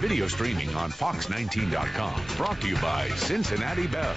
Video streaming on Fox19.com. Brought to you by Cincinnati Bell.